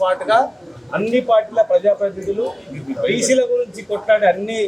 పాటుగా అన్ని పార్టీల ప్రజాప్రతినిధులు బీసీల గురించి కొట్లాడే అన్ని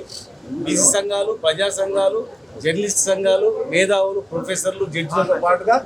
బీసీ సంఘాలు ప్రజా సంఘాలు జర్నలిస్ట్ సంఘాలు మేధావులు ప్రొఫెసర్లు జడ్జిలతో పాటుగా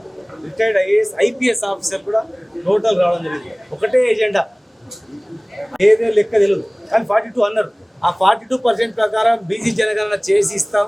రిటైర్డ్ ఐఏఎస్ ఐపీఎస్ ఆఫీసర్ కూడా టోటల్ రావడం జరిగింది. ఒకటే ఎజెండా. ఏదే లెక్క తెలియదు కానీ ఫార్టీ టూ అన్నారు. ఆ ఫార్టీ టూ పర్సెంట్ ప్రకారం బీసీ జనగణన చేసి ఇస్తాం.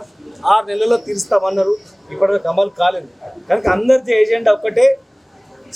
ఆరు నెలల్లో తీరుస్తాం అన్నారు. ఇప్పటివరకు అమలు కాలేదు. కనుక అందరిది ఎజెండా ఒక్కటే.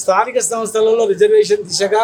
స్థానిక సంస్థలలో రిజర్వేషన్ దిశగా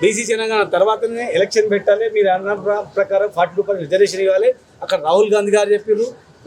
బీసీ జనగణన తర్వాతనే ఎలక్షన్ పెట్టాలి మీరు అన్న ప్రకారం ఫార్టీ రూపాయలు రిజర్వేషన్ ఇవ్వాలి. అక్కడ రాహుల్ గాంధీ గారు చెప్పారు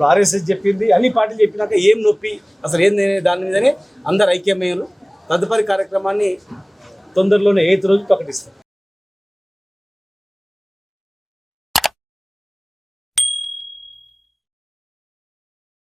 ఆర్ఎస్ఎస్ చెప్పింది అన్ని పార్టీలు చెప్పినాక ఏం నొప్పి? అసలు ఏంది దాని మీదనే అందరు ఐక్యమయ్యారు. తదుపరి కార్యక్రమాన్ని తొందరలోనే ఎయిత్ రోజు ప్రకటిస్తారు